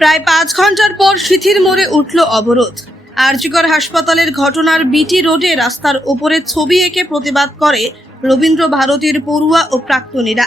প্রায় পাঁচ ঘণ্টার পর শিথির মোড়ে উঠল অবরোধ। আরজিকর হাসপাতালের ঘটনার বিটি রোডে রাস্তার ওপরে ছবি এঁকে প্রতিবাদ করে রবীন্দ্র ভারতীর পড়ুয়া ও প্রাক্তনীরা।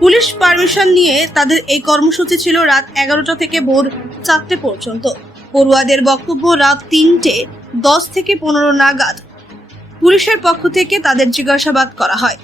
পুলিশ পারমিশন নিয়ে তাদের এই কর্মসূচি ছিল রাত এগারোটা থেকে ভোর চারটে পর্যন্ত। পড়ুয়াদের বক্তব্য রাত তিনটে দশ থেকে পনেরো নাগাদ। পুলিশের পক্ষ থেকে তাদের জিজ্ঞাসাবাদ করা হয়।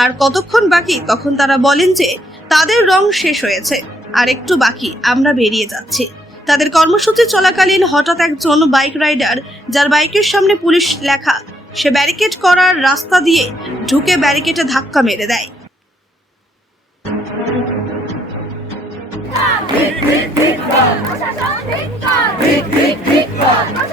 আর কতক্ষণ বাকি তখন তারা বলেন যে তাদের রং শেষ হয়েছে। আর একটু বাকি, আমরা বেরিয়ে যাচ্ছি। তাদের কর্মসূচি চলাকালীন হঠাৎ একজন বাইক রাইডার, যার বাইকের সামনে পুলিশ লেখা, সে ব্যারিকেড করার রাস্তা দিয়ে ঢুকে ব্যারিকেডে ধাক্কা মেরে দেয়।